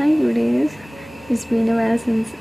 Hi, Judays. It's been a while since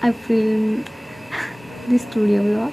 I filmed this studio vlog.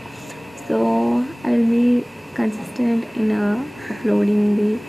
So I'll be consistent in uh, uploading the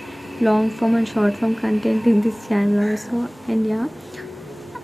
long form and short form content in this channel also. And yeah,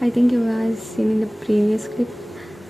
I think you guys seen in the previous clip.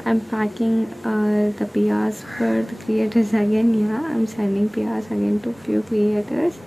I'm packing uh, the PRs for the creators again. Yeah, I'm sending PRs again to few creators.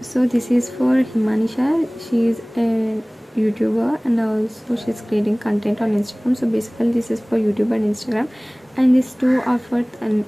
So this is for Himanisha. She is a YouTuber and also she's creating content on Instagram. So basically this is for YouTube and Instagram. And these two are for Tan-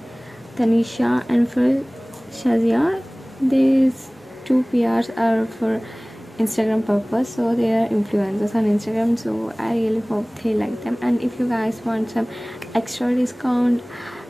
Tanisha and for Shazia. These two PRs are for Instagram purpose. So they are influencers on Instagram. So I really hope they like them. And if you guys want some extra discount,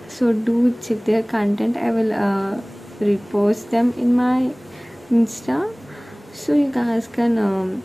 so do check their content. I will uh, repost them in my Insta. So you guys can um,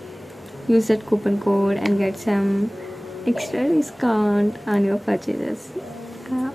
use that coupon code and get some extra discount on your purchases. Uh,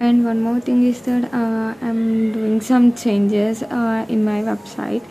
and one more thing is that uh, I'm doing some changes uh, in my website.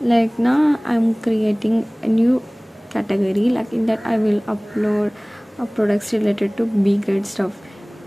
Like now, I'm creating a new category. Like in that, I will upload uh, products related to B grade stuff.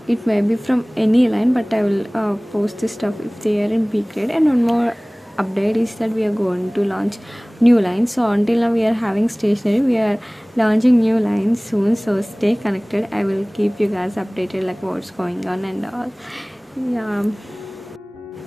It may be from any line, but I will uh, post this stuff if they are in B grade. And one more update is that we are going to launch new lines. So until now we are having stationery. We are launching new lines soon. So stay connected. I will keep you guys updated like what's going on and all. Yeah.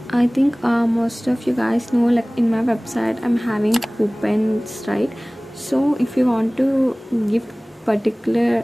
I think uh, most of you guys know like in my website i'm having coupons right? So if you want to give particular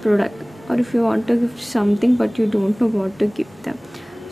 product or if you want to give something but you don't know what to give them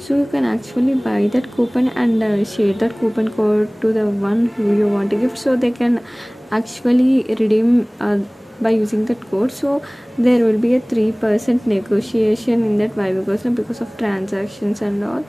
so you can actually buy that coupon and uh, share that coupon code to the one who you want to gift. So they can actually redeem uh, by using that code. So there will be a 3% negotiation in that why because because of transactions and all.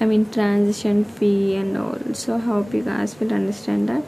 I mean transition fee and all. So I hope you guys will understand that.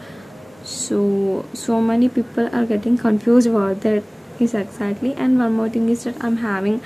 So so many people are getting confused about that. Is exactly. And one more thing is that i'm having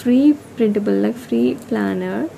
free printable like free planner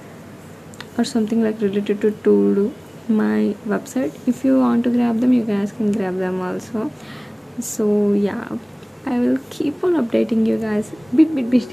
or something like related to to my website. If you want to grab them you guys can grab them also. So yeah i will keep on updating you guys. Bit bit bit.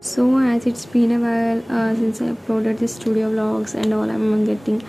So as it's been a while uh, since i uploaded the studio vlogs and all i'm getting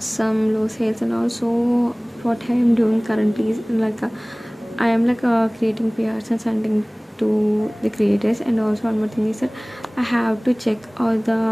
some low sales and also what i am doing currently is like a, i am like uh, creating prs and sending to the creators and also one more thing is that i have to check all the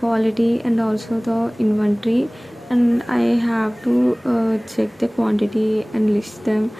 quality and also the inventory and I have to uh, check the quantity and list them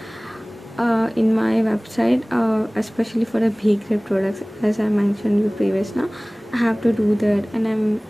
uh, in my website uh, especially for the B grade products. As I mentioned you previous now I have to do that and I'm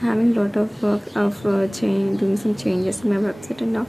having a lot of work of uh, change doing some changes in my website and now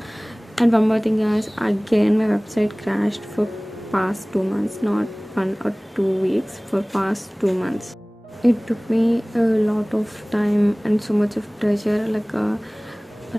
and one more thing guys again my website crashed for past two months not one or two weeks for past two months. It took me a lot of time and so much of pressure like uh,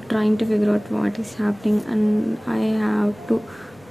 trying to figure out what is happening. And i have to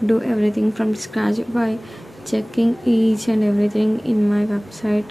do everything from scratch by checking each and everything in my website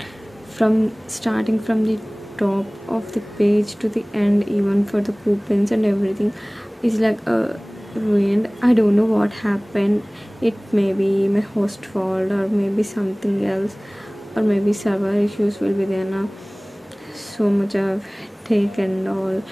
from starting from the top of the page to the end even for the coupons and everything. Is like a ruined. I don't know what happened. It may be my host fault or maybe something else or maybe server issues will be there now. So much of take and all.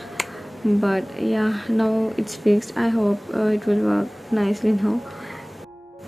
But yeah now it's fixed. I hope uh, it will work nicely now.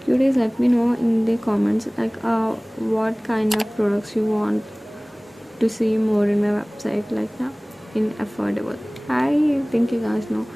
You guys let me know in the comments like uh, what kind of products you want to see more in my website like that in affordable. I think you guys know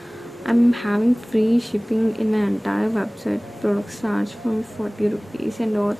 i'm having free shipping in my entire website. Products starts from 40 rupees and all.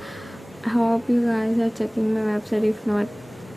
I hope you guys are checking my website. If not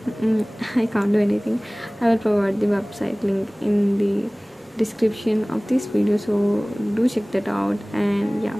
Mm, I can't do anything. I will provide the website link in the description of this video so do check that out. And yeah.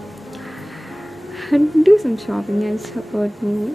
Do some shopping and support me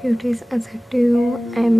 cuties i you i'm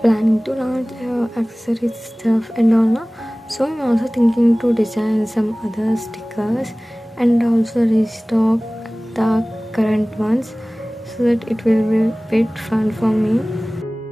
planning to launch uh, accessories stuff and all so i'm also thinking to design some other stickers and also restock the current ones so that it will be a bit fun for me.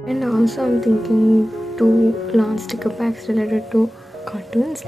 And also i'm thinking to launch sticker packs related to cartoons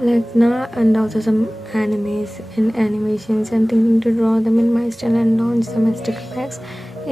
like now and also some animes and animations. I'm thinking to draw them in my style and launch some sticker packs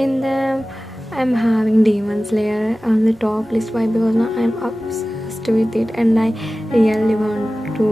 in them i'm having demon slayer on the top list why because now i'm obsessed with it and i really want to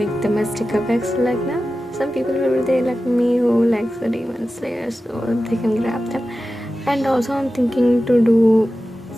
make them as sticker packs like now some people will be like me who likes the demon slayer so they can grab them and also i'm thinking to do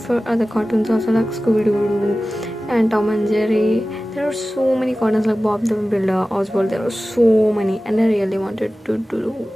for other cartoons also like scooby-doo and Tom and Jerry. There are so many cartoons like Bob the Builder, Oswald. There are so many, and I really wanted to do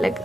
like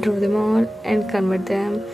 draw them all and convert them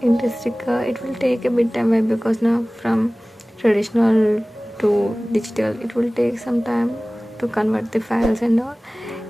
into sticker. It will take a bit time because now from traditional to digital, it will take some time to convert the files and all.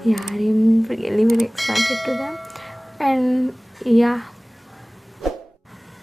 Yeah, I'm really very excited to them, and yeah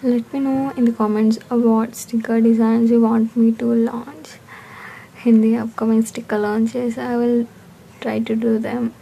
let me know in the comments what sticker designs you want me to launch in the upcoming sticker launches i will try to do them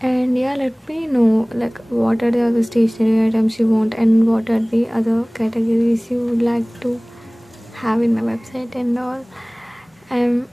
and yeah let me know like what are the other stationery items you want and what are the other categories you would like to have in my website and all. I'm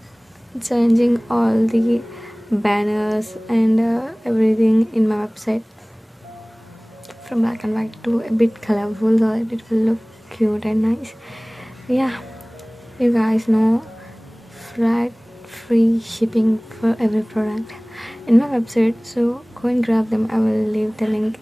changing all the banners and uh, everything in my website. From black and white to a bit colorful so that it will look cute and nice. Yeah you guys know flat free shipping for every product in my website so go and grab them. I will leave the link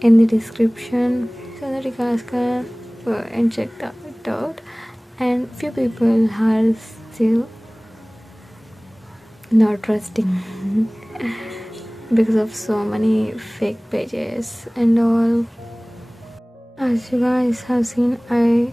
in the description. So that you guys can go and check that out. And few people are still not trusting because of so many fake pages and all. As you guys have seen i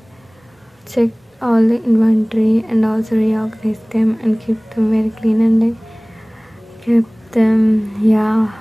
checked all the inventory and also reorganized them and keep them very clean and I kept them yeah.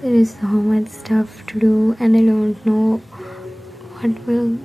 There is so much stuff to do and i don't know what will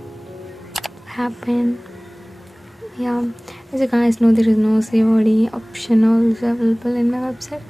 happen. Yeah. As you guys know there is no COD option also available in my website.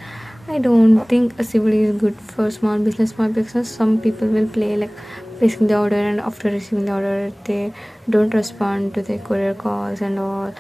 I don't think a COD is good for small business. Small business, some people will play like placing the order and after receiving the order, they don't respond to the courier calls and all.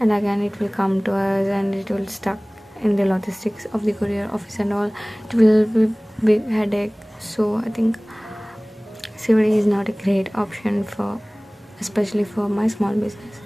And again, it will come to us and it will stuck in the logistics of the courier office and all. It will be big headache. So I think COD is not a great option for, especially for my small business.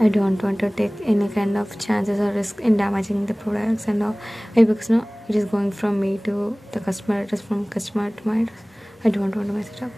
I don't want to take any kind of chances or risk in damaging the products and all Why? because now it is going from me to the customer it is from customer to my address I don't want to mess it up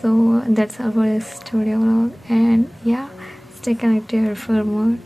so that's all for this vlog and yeah stay connected for more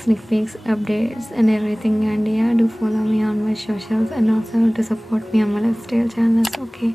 sneak peeks updates and everything. And yeah do follow me on my socials and also to support me on my lifestyle channels. Okay.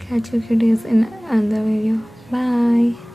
Catch you guys in another video. Bye